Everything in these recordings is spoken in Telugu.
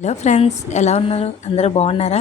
హలో ఫ్రెండ్స్ ఎలా ఉన్నారు? అందరూ బాగున్నారా?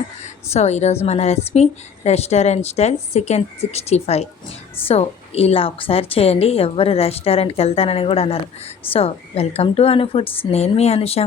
సో ఈరోజు మన recipe restaurant style chicken sixty five so ఇలా ఒకసారి చేయండి. ఎవరు రెస్టారెంట్కి వెళ్తానని కూడా అన్నారు. So welcome to Anu foods నేను మీ అనుష.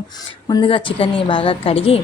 ముందుగా చికెన్ని బాగా కడిగి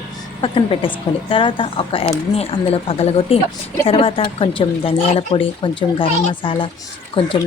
పక్కన పెట్టేసుకోండి. తర్వాత ఒక ఎగ్ని అందులో పగలగొట్టి తర్వాత కొంచెం ధనియాల పొడి కొంచెం గరం మసాలా కొంచెం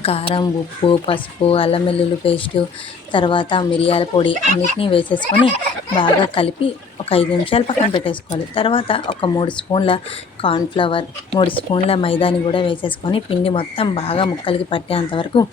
కారం ఉప్పు పసుపు అల్లం వెల్లుల్లి పేస్టు తర్వాత మిరియాల పొడి అన్నిటినీ వేసేసుకొని బాగా కలిపి ఒక ఐదు నిమిషాలు పక్కన పెట్టేసుకోవాలి. తర్వాత ఒక మూడు స్పూన్ల కార్న్ఫ్లవర్ మూడు స్పూన్ల మైదాని కూడా వేసేసుకొని పిండి మొత్తం బాగా ముక్కలకి పట్టేంత వరకు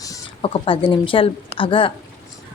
ఒక పది నిమిషాలు బాగా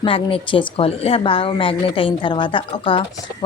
మ్యాగ్నేట్ చేసుకోవాలి. ఇలా బాగా మ్యాగ్నేట్ అయిన తర్వాత ఒక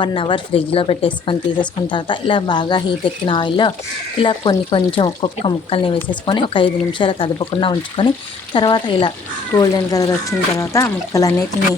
వన్ అవర్ ఫ్రిడ్జ్లో పెట్టేసుకొని తీసేసుకున్న తర్వాత ఇలా బాగా హీట్ ఎక్కిన ఆయిల్లో ఇలా కొన్ని కొంచెం ఒక్కొక్క ముక్కల్ని వేసేసుకొని ఒక ఐదు నిమిషాలు కదపకుండా ఉంచుకొని తర్వాత ఇలా గోల్డెన్ కలర్ వచ్చిన తర్వాత ముక్కలన్నిటిని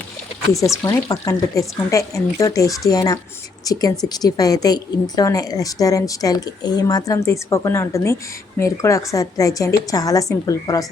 తీసేసుకొని పక్కన పెట్టేసుకుంటే ఎంతో టేస్టీ అయిన చికెన్ సిక్స్టీ ఫైవ్ అయితే ఇంట్లోనే రెస్టారెంట్ స్టైల్కి ఏమాత్రం తీసుకోకుండా ఉంటుంది. మీరు కూడా ఒకసారి ట్రై చేయండి. చాలా సింపుల్ ప్రాసెస్.